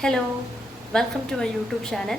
Hello welcome to my YouTube channel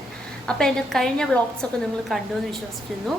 അപ്പോൾ എന്റെ കഴിഞ്ഞ വ്ളോഗ്സൊക്കെ നിങ്ങൾ കണ്ടു എന്ന് വിശ്വസിക്കുന്നു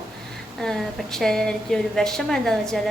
പക്ഷേ എനിക്ക് ഒരു വിഷമം എന്താണെന്ന് വെച്ചാൽ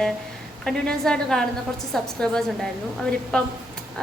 കണ്ടിന്യൂസ് ആയിട്ട് കാണുന്ന കുറച്ച് സബ്സ്ക്രൈബേഴ്സ് ഉണ്ടായിരുന്നു. അവരിപ്പം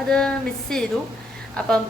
അത് മിസ് ചെയ്തു. അപ്പം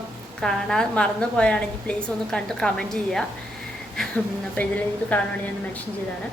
കാണാൻ മറന്നു പോയാണെങ്കിൽ പ്ലീസ് ഒന്ന് കണ്ട് കമന്റ് ചെയ്യുക അപ്പോൾ ഇതിൽ ഇത് കാണുവാണെങ്കിൽ ഞാൻ മെൻഷൻ ചെയ്തതാണ്.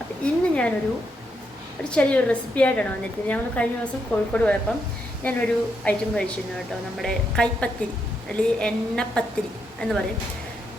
അപ്പോൾ ഇന്ന് ഞാനൊരു ഒരു ചെറിയൊരു റെസിപ്പി ആയിട്ടാണ് വന്നിരിക്കുന്നത്. ഞങ്ങൾ കഴിഞ്ഞ ദിവസം കോഴിക്കോട് പോയപ്പം ഞാനൊരു ഐറ്റം കഴിച്ചിരുന്നു കേട്ടോ. നമ്മുടെ കൈപ്പത്തിരി അല്ലെങ്കിൽ എണ്ണപ്പത്തിരി എന്ന് പറയും.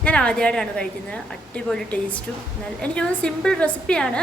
ഞാൻ ആദ്യമായിട്ടാണ് കഴിക്കുന്നത്. അടിപൊളി ടേസ്റ്റും നല്ല എനിക്ക് തോന്നുന്നു സിമ്പിൾ റെസിപ്പിയാണ്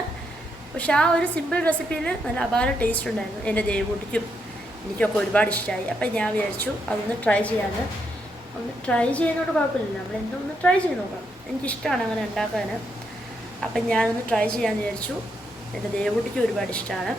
പക്ഷെ ആ ഒരു സിമ്പിൾ റെസിപ്പിയിൽ നല്ല അപാര ടേസ്റ്റ് ഉണ്ടായിരുന്നു എന്റെ ദേവൂട്ടിക്കും. എനിക്കൊക്കെ ഒരുപാട് ഇഷ്ടമായി അപ്പം ഞാൻ വിചാരിച്ചു അതൊന്ന് ട്രൈ ചെയ്യാമെന്ന് ഒന്ന് ട്രൈ ചെയ്യുന്നതുകൊണ്ട് കുഴപ്പമില്ല നമ്മൾ എന്തോ ഒന്ന് ട്രൈ ചെയ്ത് നോക്കണം. എനിക്കിഷ്ടമാണ് അങ്ങനെ ഉണ്ടാക്കാൻ അപ്പം ഞാനൊന്ന് ട്രൈ ചെയ്യാമെന്ന് വിചാരിച്ചു. എന്റെ ദേവൂട്ടിക്ക് ഒരുപാട് ഇഷ്ടമാണ്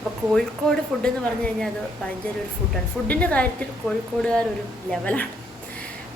അപ്പോൾ കോഴിക്കോട് ഫുഡ് എന്ന് പറഞ്ഞു കഴിഞ്ഞാൽ അത് ഭയങ്കര ഒരു ഫുഡാണ് ഫുഡിന്റെ കാര്യത്തിൽ കോഴിക്കോടുകാർ ഒരു ലെവലാണ്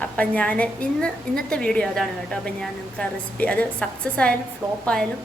അപ്പം ഞാൻ ഇന്ന് ഇന്നത്തെ വീഡിയോ അതാണ് കേട്ടോ. അപ്പം ഞാൻ നിങ്ങൾക്ക് ആ റെസിപ്പി അത് സക്സസ് ആയാലും ഫ്ലോപ്പ് ആയാലും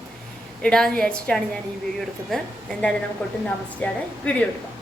ഇടാമെന്ന് വിചാരിച്ചിട്ടാണ് ഞാൻ ഈ വീഡിയോ എടുക്കുന്നത്. എന്തായാലും നമുക്ക് ഒട്ടും താമസിച്ചാതെ വീഡിയോ എടുക്കാം.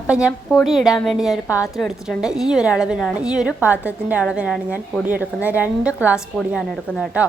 അപ്പം ഞാൻ പൊടി ഇടാൻ വേണ്ടി ഞാൻ ഒരു പാത്രം എടുത്തിട്ടുണ്ട്. ഈ ഒരു അളവിനാണ് ഈ ഒരു പാത്രത്തിന്റെ അളവിനാണ് ഞാൻ പൊടി എടുക്കുന്നത്. രണ്ട് ഗ്ലാസ് പൊടിയാണ് എടുക്കുന്നത് കേട്ടോ.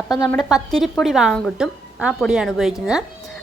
അപ്പം നമ്മുടെ പത്തിരിപ്പൊടി വാങ്ങാൻ കിട്ടും. ആ പൊടിയാണ് ഉപയോഗിക്കുന്നത്.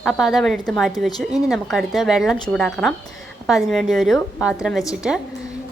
അപ്പോൾ അത് അവിടെ എടുത്ത് മാറ്റി വെച്ചു. ഇനി നമുക്കടുത്ത് വെള്ളം ചൂടാക്കണം. അപ്പോൾ അതിനുവേണ്ടി ഒരു പാത്രം വെച്ചിട്ട്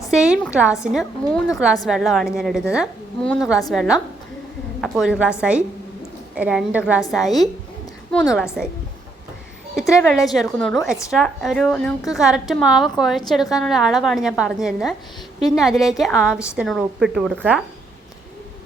സെയിം ഗ്ലാസ്സിന് മൂന്ന് ഗ്ലാസ് വെള്ളമാണ് ഞാൻ എടുത്തത്. മൂന്ന് ഗ്ലാസ് വെള്ളം. അപ്പോൾ ഒരു ഗ്ലാസ്സായി രണ്ട് ഗ്ലാസ്സായി മൂന്ന് ഗ്ലാസ്സായി ഇത്രേ വെള്ളമേ ചേർക്കുന്നുള്ളൂ. എക്സ്ട്രാ ഒരു നിങ്ങൾക്ക് കറക്റ്റ് മാവ് കുഴച്ചെടുക്കാനുള്ള അളവാണ് ഞാൻ പറഞ്ഞു തരുന്നത്. പിന്നെ അതിലേക്ക് ആവശ്യത്തിനുള്ള ഉപ്പിട്ട് കൊടുക്കുക.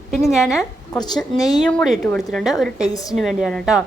പിന്നെ ഞാൻ കുറച്ച് നെയ്യും കൂടി ഇട്ട് കൊടുത്തിട്ടുണ്ട്. ഒരു ടേസ്റ്റിന് വേണ്ടിയാണ് കേട്ടോ.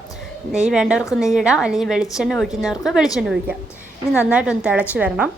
നെയ്യ് വേണ്ടവർക്ക് നെയ്യ് ഇടാം അല്ലെങ്കിൽ വെളിച്ചെണ്ണ ഒഴിക്കുന്നവർക്ക് വെളിച്ചെണ്ണ ഒഴിക്കാം. ഇനി നന്നായിട്ടൊന്ന് തിളച്ച് വരണം.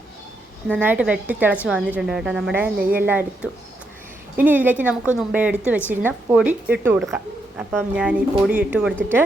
നന്നായിട്ട് വെട്ടി തിളച്ച് വന്നിട്ടുണ്ട് കേട്ടോ. നമ്മുടെ നെയ്യെല്ലാം എടുത്തു. ഇനി ഇതിലേക്ക് നമുക്ക് മുമ്പേ എടുത്ത് വെച്ചിരുന്ന പൊടി ഇട്ട് കൊടുക്കാം. അപ്പം ഞാൻ ഈ പൊടി ഇട്ട് കൊടുത്തിട്ട്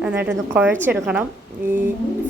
നന്നായിട്ടൊന്ന് കുഴച്ചെടുക്കണം. ഈ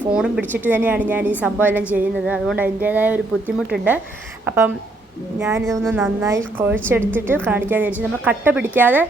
ഫോണും പിടിച്ചിട്ട് തന്നെയാണ് ഞാൻ ഈ സംഭവം എല്ലാം ചെയ്യുന്നത്. അതുകൊണ്ട് അതിന്റേതായ ഒരു ബുദ്ധിമുട്ടുണ്ട്. അപ്പം ഞാനിതൊന്ന് നന്നായി കുഴച്ചെടുത്തിട്ട് കാണിക്കാൻ വിചാരിച്ചു നമ്മൾ കട്ട പിടിക്കാതെ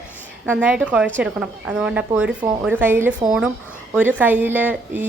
നന്നായിട്ട് കുഴച്ചെടുക്കണം. അതുകൊണ്ട് അപ്പോൾ ഒരു ഫോ ഒരു കയ്യിൽ ഫോണും ഒരു കയ്യിൽ ഈ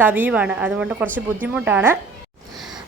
തവിയുമാണ്. അതുകൊണ്ട് കുറച്ച് ബുദ്ധിമുട്ടാണ്.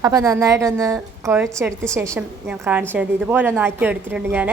അപ്പോൾ നന്നായിട്ടൊന്ന് കുഴച്ചെടുത്ത ശേഷം ഞാൻ കാണിച്ചു തരാം. ഇതുപോലെ ഒന്ന് ആക്കി എടുത്തിട്ടുണ്ട് ഞാൻ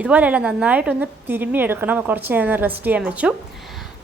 ഇതുപോലെയല്ല നന്നായിട്ടൊന്ന് തിരുമ്മി എടുക്കണം കുറച്ച് ഞാൻ റെസ്റ്റ് ചെയ്യാൻ വെച്ചു.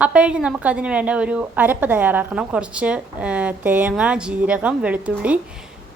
അപ്പോഴേക്കും നമുക്കതിന് വേണ്ട ഒരു അരപ്പ് തയ്യാറാക്കണം. കുറച്ച് തേങ്ങ ജീരകം വെളുത്തുള്ളി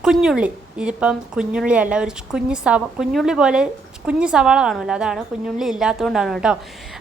കുഞ്ഞുള്ളി. ഇതിപ്പം കുഞ്ഞുള്ളി അല്ല ഒരു കുഞ്ഞ് സവ കുഞ്ഞുള്ളി പോലെ കുഞ്ഞ് സവാള കാണുമല്ലോ? അതാണ് കുഞ്ഞുള്ളി ഇല്ലാത്തതുകൊണ്ടാണ് കേട്ടോ.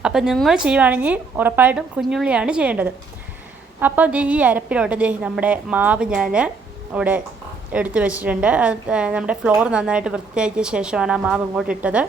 അപ്പം നിങ്ങൾ ചെയ്യുവാണെങ്കിൽ ഉറപ്പായിട്ടും കുഞ്ഞുള്ളിയാണ് ചെയ്യേണ്ടത്. അപ്പോൾ ദേ ഈ അരപ്പിലോട്ട് ദേ നമ്മുടെ മാവ് ഞാൻ അവിടെ എടുത്തു വെച്ചിട്ടുണ്ട്. നമ്മുടെ ഫ്ലോർ നന്നായിട്ട് വൃത്തിയാക്കിയ ശേഷമാണ് ആ മാവ് ഇങ്ങോട്ട് ഇട്ടത്.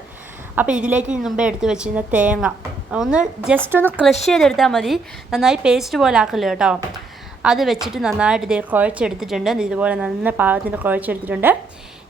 അപ്പോൾ ഇതിലേക്ക് മുമ്പേ എടുത്തു വെച്ചിരുന്ന തേങ്ങ. ഒന്ന് ജസ്റ്റ് ഒന്ന് ക്രഷ് ചെയ്തെടുത്താൽ മതി. നന്നായി പേസ്റ്റ് പോലെ ആക്കില്ല കേട്ടോ. അത് വെച്ചിട്ട് നന്നായിട്ട് ഇതേ കുഴച്ചെടുത്തിട്ടുണ്ട്. ഇതുപോലെ നന്ന പാകത്തിന് കുഴച്ചെടുത്തിട്ടുണ്ട്.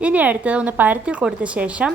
ഇനി അടുത്തത് ഒന്ന് പരത്തി കൊടുത്ത ശേഷം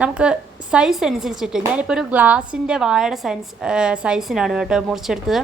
നമുക്ക് സൈസ് അനുസരിച്ചിട്ട്. ഞാനിപ്പോൾ ഒരു ഗ്ലാസിന്റെ വാഴയുടെ സൈസ് സൈസിനാണ് കേട്ടോ മുറിച്ചെടുത്തത്.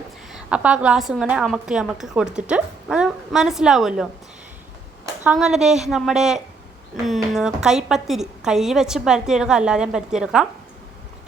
അപ്പോൾ ആ ഗ്ലാസ് ഇങ്ങനെ അമക്കി അമക്കി കൊടുത്തിട്ട് അത് മനസ്സിലാവുമല്ലോ. അങ്ങനെ ദേ നമ്മുടെ കൈപ്പത്തിരി കൈ വെച്ച് പരത്തിയെടുക്കാം അല്ലാതെയും പരത്തിയെടുക്കാം.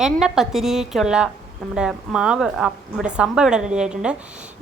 എണ്ണപ്പത്തിരിക്കുള്ള നമ്മുടെ മാവ് ഇവിടെ സംഭവം ഇവിടെ റെഡി ആയിട്ടുണ്ട്.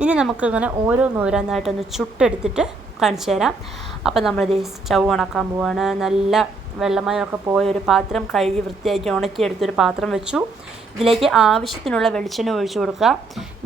ഇനി നമുക്കിങ്ങനെ ഓരോന്നോരോന്നായിട്ടൊന്ന് ചുട്ടെടുത്തിട്ട് കാണിച്ചു തരാം. അപ്പോൾ നമ്മളിത് സ്റ്റൗ ഉണക്കാൻ പോവാണ്. നല്ല വെള്ളമയമൊക്കെ പോയ ഒരു പാത്രം കഴുകി വൃത്തിയാക്കി ഉണക്കി എടുത്തൊരു പാത്രം വെച്ചു. ഇതിലേക്ക് ആവശ്യത്തിനുള്ള വെളിച്ചെണ്ണ ഒഴിച്ചു കൊടുക്കുക.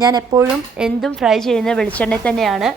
ഞാൻ എപ്പോഴും എന്തും ഫ്രൈ ചെയ്യുന്ന വെളിച്ചെണ്ണയിൽ തന്നെയാണ്.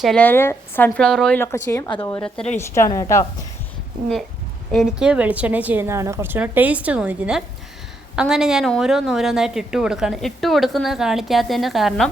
ചിലർ സൺഫ്ലവർ ഓയിലൊക്കെ ചെയ്യും. അത് ഓരോരുത്തരുടെ ഇഷ്ടമാണ് കേട്ടോ. എനിക്ക് വെളിച്ചെണ്ണ ചെയ്യുന്നതാണ് കുറച്ചുകൂടെ ടേസ്റ്റ് തോന്നിക്കുന്നത്. അങ്ങനെ ഞാൻ ഓരോന്നോരോന്നായിട്ട് ഇട്ട് കൊടുക്കുകയാണ് ഇട്ട് കൊടുക്കുന്നത് കാണിക്കാത്തതിന്റെ കാരണം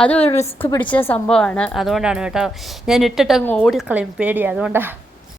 അതും ഒരു റിസ്ക് പിടിച്ച സംഭവമാണ്. അതുകൊണ്ടാണ് കേട്ടോ. ഞാൻ ഇട്ടിട്ടങ്ങ് ഓടിക്കളയും. പേടി. അതുകൊണ്ടാണ്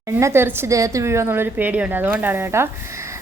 എണ്ണ തെറിച്ച് ദേഹത്ത് വീഴുമെന്നുള്ളൊരു പേടിയുണ്ട്. അതുകൊണ്ടാണ് കേട്ടോ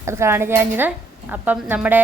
അത് കാണിക്കാഞ്ഞത്. അപ്പം നമ്മുടെ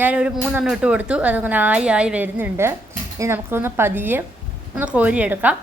ഞാനൊരു മൂന്നെണ്ണം ഇട്ട് കൊടുത്തു. അതങ്ങനെ ആയി ആയി വരുന്നുണ്ട്. ഇനി നമുക്കൊന്ന് പതിയെ ഒന്ന് കോരിയെടുക്കാം.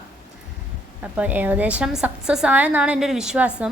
അപ്പോൾ ഏകദേശം സക്സസ് ആയെന്നാണ് എന്റെ ഒരു വിശ്വാസം.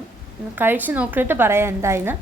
കഴിച്ച് നോക്കിയിട്ട് പറയാം എന്തായെന്ന്.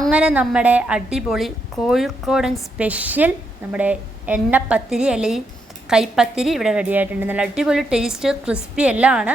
അങ്ങനെ നമ്മുടെ അടിപൊളി കോഴിക്കോടൻ സ്പെഷ്യൽ നമ്മുടെ എണ്ണപ്പത്തിരി അല്ലെങ്കിൽ കൈപ്പത്തിരി ഇവിടെ റെഡി ആയിട്ടുണ്ട്. നല്ല അടിപൊളി ടേസ്റ്റ് ക്രിസ്പി എല്ലാം ആണ്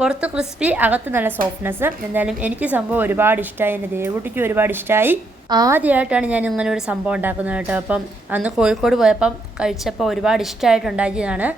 പുറത്ത് ക്രിസ്പി അകത്ത് നല്ല സോഫ്റ്റ്നെസ് എന്തായാലും എനിക്ക് സംഭവം ഒരുപാട് ഇഷ്ടമായി എന്റെ ദേവൂട്ടിക്ക് ഒരുപാട് ഇഷ്ടമായി ആദ്യമായിട്ടാണ് ഞാൻ ഇങ്ങനെ ഒരു സംഭവം ഉണ്ടാക്കുന്നത് കേട്ടോ. അപ്പം അന്ന് കോഴിക്കോട് പോയപ്പം കഴിച്ചപ്പോൾ ഒരുപാട് ഇഷ്ടമായിട്ട് ഉണ്ടാക്കിയതാണ്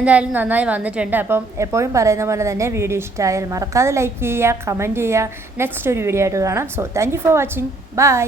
എന്തായാലും നന്നായി വന്നിട്ടുണ്ട്. അപ്പം എപ്പോഴും പറയുന്ന പോലെ തന്നെ വീഡിയോ ഇഷ്ടമായാൽ മറക്കാതെ ലൈക്ക് ചെയ്യുക കമന്റ് ചെയ്യുക. നെക്സ്റ്റ് ഒരു വീഡിയോ ആയിട്ട് കാണാം. So thank for watching bye